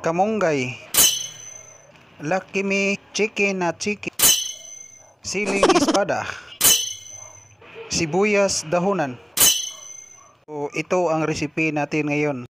kamunggay, lakimi chicken na chicken, siling espada, sibuyas dahunan. So, ito ang recipe natin ngayon.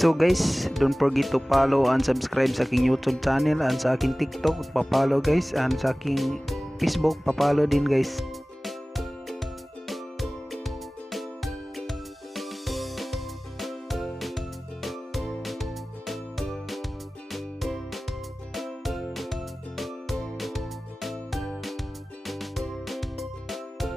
So guys, don't forget to follow and subscribe sa aking YouTube channel and sa aking TikTok, papalo guys, and sa aking Facebook, papalo din guys.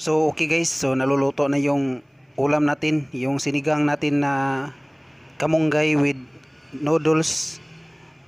So okay guys, so naluluto na yung ulam natin, yung sinigang natin na kamunggay with noodles,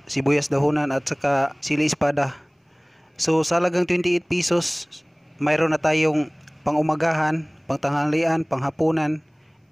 sibuyas dahunan at saka sili espada. So sa halagang 28 pesos, mayroon na tayong pangumagahan, pangtanghalian, panghapunan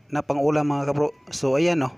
na pangulam mga kabro. So ayan no.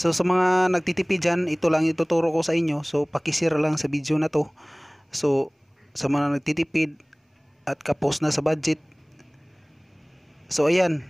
So sa mga nagtitipid dyan, ito lang ituturo ko sa inyo. So pakishare lang sa video na to. So sa mga nagtitipid, at kapos na sa budget. So ayan.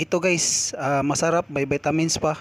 Ito guys, ah, masarap, may vitamins pa.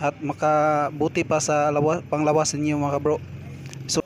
At makabuti pa sa lawa, panglawas ninyo mga bro. So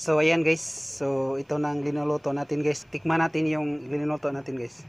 So ayan guys. So ito na ang linuluto natin guys. Tikman natin yung linuluto natin guys.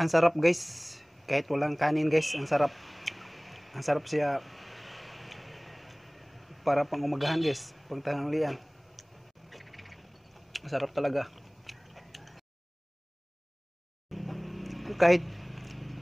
Ang sarap guys. Kahit walang kanin guys, ang sarap. Ang sarap siya para pang umagahan guys. Pang tanghalian. Masarap talaga. Kahit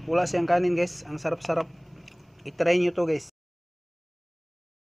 wala siyang kanin guys ang sarap sarap itry nyo to guys.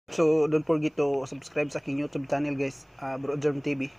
So don't forget to subscribe sa aking youtube channel guys. Uh, Bro Germ TV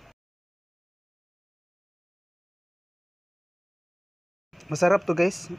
masarap to guys.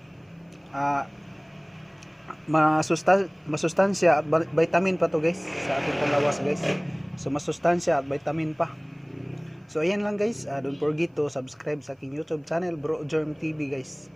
Ah masustan masustansya at vitamin pa to guys sa ating panglawas guys. So masustansya at vitamin pa. So ayan lang guys. Ah, don't forget to subscribe sa aking youtube channel bro germ tv guys.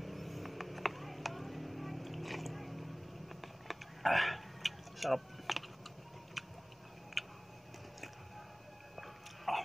Ah, sarap. Ah.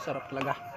sarap talaga